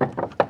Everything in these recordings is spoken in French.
Thank you.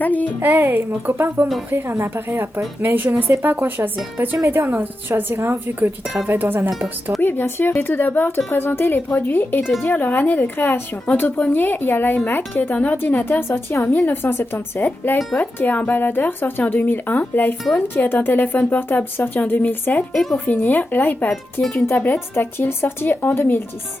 Salut Hey, mon copain veut m'offrir un appareil Apple, mais je ne sais pas quoi choisir. Peux-tu m'aider? À en choisir un vu que tu travailles dans un Apple Store Oui, bien sûr. Je vais tout d'abord te présenter les produits et te dire leur année de création. En tout premier, il y a l'iMac qui est un ordinateur sorti en 1977, l'iPod qui est un baladeur sorti en 2001, l'iPhone qui est un téléphone portable sorti en 2007 et pour finir, l'iPad qui est une tablette tactile sortie en 2010.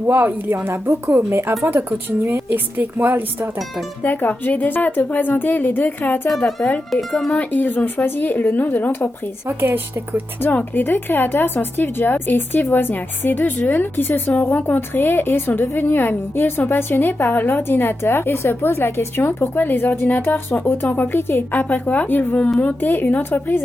Wow, il y en a beaucoup, mais avant de continuer, explique-moi l'histoire d'Apple. D'accord, j'ai déjà te présenter les deux créateurs d'Apple et comment ils ont choisi le nom de l'entreprise. Ok, je t'écoute. Donc, les deux créateurs sont Steve Jobs et Steve Wozniak. Ces deux jeunes qui se sont rencontrés et sont devenus amis. Ils sont passionnés par l'ordinateur et se posent la question pourquoi les ordinateurs sont autant compliqués? Après quoi, ils vont monter une entreprise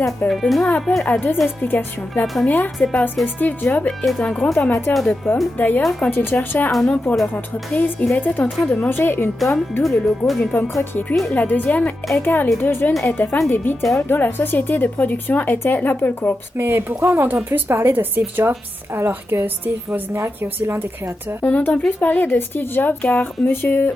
Apple. Le nom Apple a deux explications. La première, c'est parce que Steve Jobs est un grand amateur de pommes. D'ailleurs, quand il cherchait un nom pour leur entreprise, il était en train de manger une pomme, d'où le logo d'une pomme croquée. Puis, la deuxième est car les deux jeunes étaient fans des Beatles, dont la société de production était l'Apple Corps. Mais pourquoi on entend plus parler de Steve Jobs alors que Steve Wozniak est aussi l'un des créateurs? On entend plus parler de Steve Jobs car Monsieur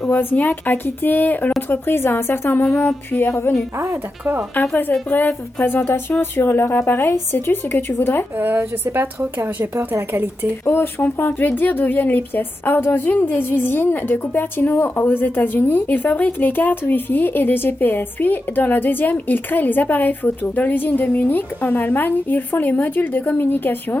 Wozniak a quitté l'entreprise à un certain moment puis est revenu. Ah, d'accord. Après cette brève présentation sur leur appareil, sais-tu ce que tu voudrais? Euh, je sais pas trop car j'ai peur de la qualité. Oh, je comprends. Je vais te dire d'où viennent les pièces. Alors, dans une des usines de Cupertino aux États-Unis, ils fabriquent les cartes Wi-Fi et les GPS. Puis, dans la deuxième, ils créent les appareils photo. Dans l'usine de Munich, en Allemagne, ils font les modules de communication.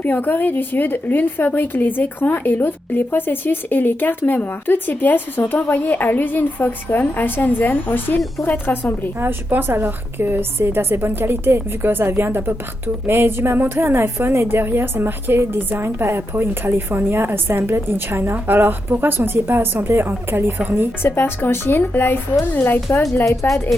Puis en Corée du Sud, l'une fabrique les écrans et l'autre les processus et les cartes mémoire. Toutes ces pièces sont envoyées à l'usine Foxconn à Shenzhen, en Chine, pour être assemblées. Ah, je pense alors que c'est d'assez bonne qualité, vu que ça vient d'un peu partout. Mais tu m'as montré un iPhone et derrière c'est marqué Design by Apple in California, Assembled in China. Alors pourquoi sont-ils pas assemblés en Californie? C'est parce qu'en Chine, l'iPhone, l'iPod, l'iPad et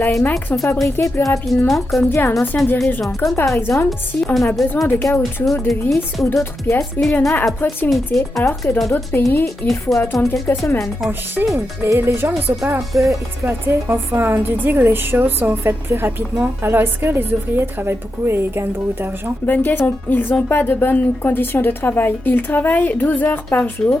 l'iMac sont fabriqués plus rapidement, comme dit un ancien dirigeant. Comme par exemple, si on a besoin de caoutchouc, de vis ou d'autres pièces, il y en a à proximité, alors que dans d'autres pays, il faut attendre quelques semaines. En Chine Mais les gens ne sont pas un peu exploités Enfin, tu dis que les choses sont faites plus rapidement. Alors est-ce que les ouvriers travaillent beaucoup et gagnent beaucoup d'argent? Bonne question. Ils n'ont pas de bonnes conditions de travail. Ils travaillent 12 heures par jour,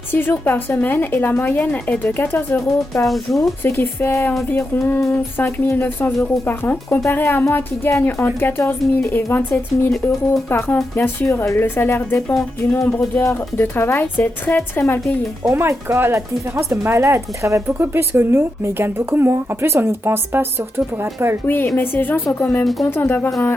6 jours par semaine et la moyenne est de 14 euros par jour, ce qui fait environ 5900 euros par an. Comparé à moi qui gagne entre 14 000 et 27 000 euros par an, bien sûr, le salaire dépend du nombre d'heures de travail, c'est très très mal payé. Oh my god, la différence de malade. Ils travaillent beaucoup plus que nous, mais ils gagnent beaucoup moins. En plus, on n'y pense pas, surtout pour Apple. Oui, mais ces gens sont quand même contents d'avoir un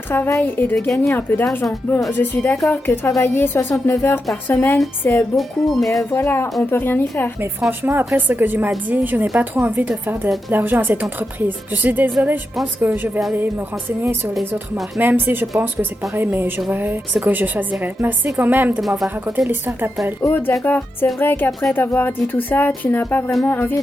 travail et de gagner un peu d'argent. Bon, je suis d'accord que travailler 69 heures par semaine, c'est beaucoup, mais voilà, on peut rien y faire. Mais franchement, après ce que tu m'as dit, je n'ai pas trop envie de faire de l'argent à cette entreprise. Je suis je pense que je vais aller me renseigner sur les autres marques. Même si je pense que c'est pareil, mais je verrai ce que je choisirai. Merci quand même de m'avoir raconté l'histoire d'Apple. Oh, d'accord. C'est vrai qu'après t'avoir dit tout ça, tu n'as pas vraiment envie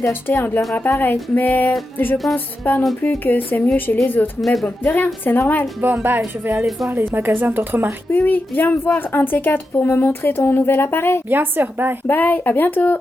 d'acheter un de leurs appareils. Mais je pense pas non plus que c'est mieux chez les autres. Mais bon, de rien, c'est normal. Bon, bah, je vais aller voir les magasins d'autres marques. Oui, oui, viens me voir un de ces quatre pour me montrer ton nouvel appareil. Bien sûr, bye. Bye, à bientôt.